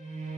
mm